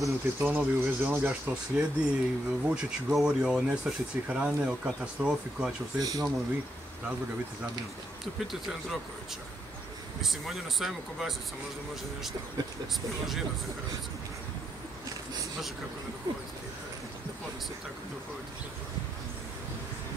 zabrinuti tonovi u vezi onoga što slijedi. Vučić govori o nestašici hrane, o katastrofi koja će uslijediti. Imamo li razloga biti zabrinuti? To pitajte Androkovića. Mislim, on je na sajmu kobasica, možda može nešto spiložirati za Hrvatsku. Može kako ne duhoviti da podnose tako duhoviti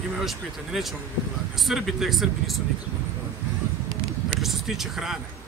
Ima još pitanje, nećemo mi biti gladni. Srbi, tek Srbi nisu nikad gladni. Dakle, što se tiče hrane,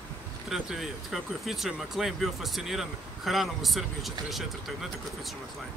trebate vidjeti kako je Fitzroy McLean bio fasciniran hranom u Srbiji 44. Znate ko je Fitzroy McLean?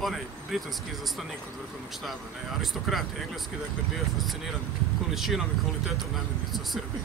Onaj britanski zastanik od vrhovnog štaba, ne, aristokrat engleski, dakle bio je fasciniran količinom i kvalitetom namirnica u Srbiji.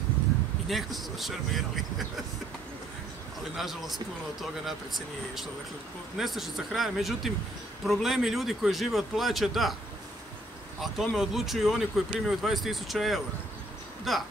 I njega su šarmirali. Ali nažalost puno od toga naprijed se nije išlo. Dakle, nestašica hrane, međutim, problemi ljudi koji žive od plaće, da. A tome odlučuju oni koji primaju 20.000 eura. Da,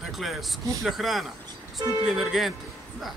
Dakle, skuplja hrana, skuplji energenti, da.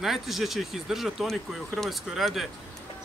Najteže, će ih izdržati oni koji u Hrvatskoj rade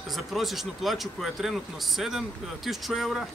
za prosječnu plaću koja je trenutno 7000 eura,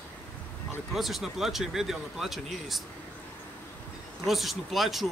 ali prosječna plaća i medijalna plaća nije ista. Prosječnu plaću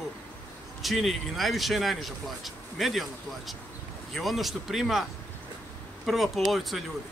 čini i najviša i najniža plaća. Medijalna plaća je ono što prima prva polovica ljudi.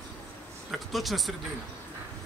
Dakle, točna sredina.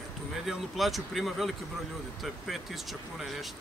E, tu medijalnu plaću prima veliki broj ljudi, to je 5000 kuna i nešto.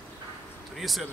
To nije 7,5.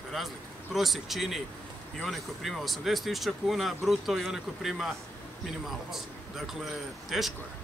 To je razlika. Prosjek čini i onaj ko prima 80.000 kuna bruto i onaj ko prima minimalac. Dakle, teško je.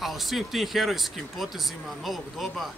A o svim tim herojskim potezima novog doba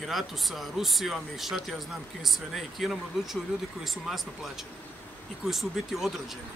i ratu sa Rusijom i šta ti ja znam kim sve ne i Kinom odlučuju ljudi koji su masno plaćeni i koji su u biti odrođeni.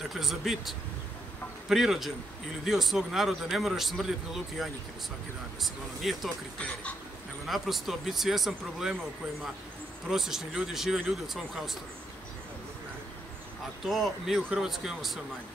Dakle, za bit prirođen ili dio svog naroda ne moraš smrdjeti na luki janjetinu svaki dan. Mislim, ono, nije to kriterij naprosto biti svjesan problema u kojima prosječni ljudi žive ljudi u svom haustoru. A to mi u Hrvatskoj imamo sve manje.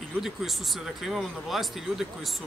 I ljudi koji su se, dakle imamo na vlasti ljude koji su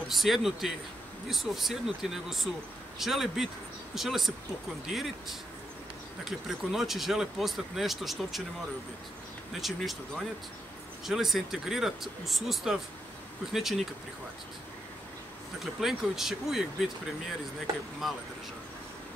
obsjednuti, nisu obsjednuti, nego su, žele biti, žele se pokondiriti, dakle preko noći žele postati nešto što uopće ne moraju biti. Neće im ništa donijeti, žele se integrirati u sustav kojih neće nikad prihvatiti. Dakle, Plenković će uvijek biti premijer iz neke male države.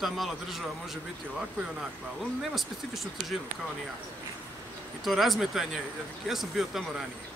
Ta mala država može biti ovakva i onakva, ali on nema specifičnu težinu, kao ni ja. I to razmetanje, ja sam bio tamo ranije.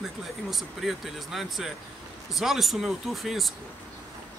Dakle, imao sam prijatelje, znance, zvali su me u tu Finsku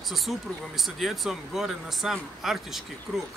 sa suprugom i sa djecom gore na sam arktički krug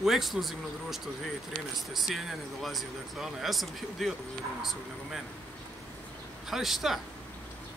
u ekskluzivno društvo 2013. Sjenjan je dolazio, dakle, ono, ja sam bio dio svog nego mene. Ali šta?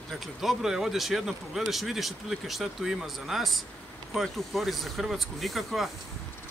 Dakle, dobro je, odeš jednom, pogledaš, vidiš otprilike šta tu ima za nas, koja je tu korist za Hrvatsku, nikakva,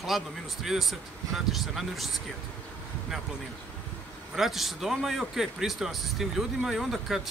hladno, minus 30, vratiš se, na se skijati, nema planina. Vratiš se doma i ok, pristavan se s tim ljudima i onda kad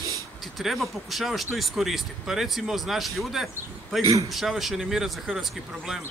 ti treba pokušavaš to iskoristiti. Pa recimo, znaš ljude, pa ih pokušavaš animirati za hrvatski problem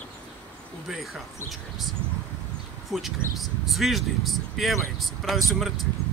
u BiH, fučka im se. Fučka im se, zviždi im se, pjeva im se, prave se mrtvi.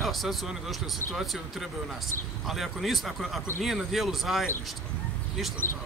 Evo sad su oni došli u situaciju da trebaju nas. Ali ako, ako, nije na dijelu zajedništva, ništa od toga.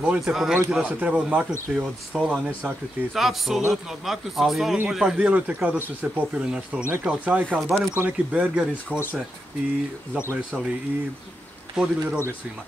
Volite ponoviti da se treba odmaknuti od stola, a ne sakriti ispod Apsolutno, odmaknuti od stola. Ali vi ipak djelujete kao da su se popili na stol. Ne kao cajka, ali barem kao neki berger iz kose i zaplesali i podigli roge svima.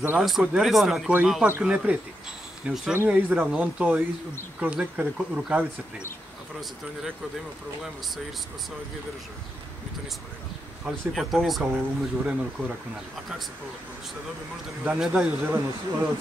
za razliku od Erdogana koji ipak ne prijeti. Ne ucjenjuje izravno, on to kroz nekakve rukavice priječi. Oprostite, on je rekao da ima problema sa Irskom, sa ove dvije države. Mi to nismo rekli. Ali se ipak povukao umeđu vremenu koraku naprijed. A kak se povukao? Šta dobio možda mi Da ne daju zeleno,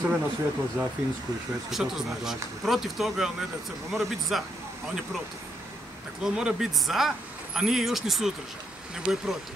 crveno svjetlo za Finsku i Švedsku. Šta to znači? Protiv toga, ali ne da crveno. Mora biti za, a on je protiv. Dakle, on mora biti za, a nije još ni suzdržan, nego je protiv.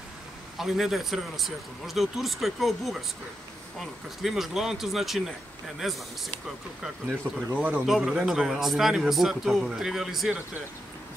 Ali ne daje crveno svjetlo. Možda je u Turskoj kao u Bugarskoj ono, kad klimaš glavom, to znači ne. E, ne znam, mislim, kako... Nešto pregovara Dobro, dakle, ali stanimo sad tu, trivializirate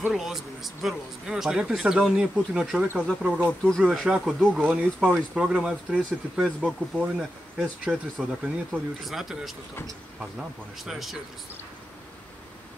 vrlo ozbiljno, vrlo ozbiljno. Pa rekli ste da on nije Putinov čovjek, ali zapravo ga optužuju već jako dugo. On je ispao iz programa F-35 zbog kupovine S-400, dakle nije to jučer. Znate nešto o tome? Pa znam ponešto. Šta je S-400?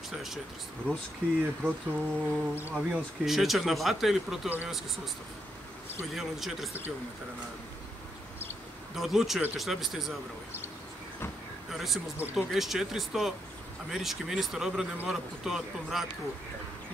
Šta je S-400? Ruski protuavionski Šećerna vata ili protuavionski sustav? Koji djeluje do 400 km na da odlučujete šta biste izabrali. Recimo zbog tog S-400 američki ministar obrane mora putovati po mraku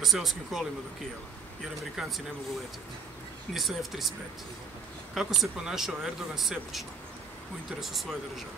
na seoskim kolima do Kijeva, jer Amerikanci ne mogu letjeti. Ni sa F-35. Kako se ponašao Erdogan sebično u interesu svoje države?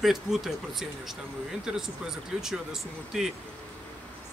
Pet puta je procijenio šta mu je u interesu, pa je zaključio da su mu ti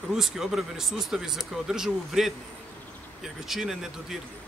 ruski obrambeni sustavi za kao državu vredniji, jer ga čine nedodirljivi.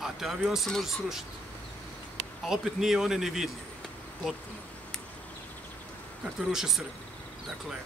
A taj avion se može srušiti. A opet nije one nevidljivi, potpuno. Kakve ruše Srbi. Dakle,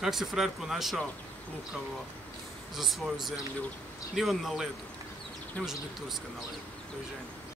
kak se frajer ponašao lukavo za svoju zemlju, ni on na ledu. Ne može biti Turska na ledu, doviđenja.